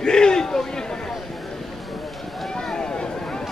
¡Grito, viejo!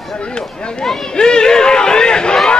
¡Mira el viejo! ¡Mira viejo!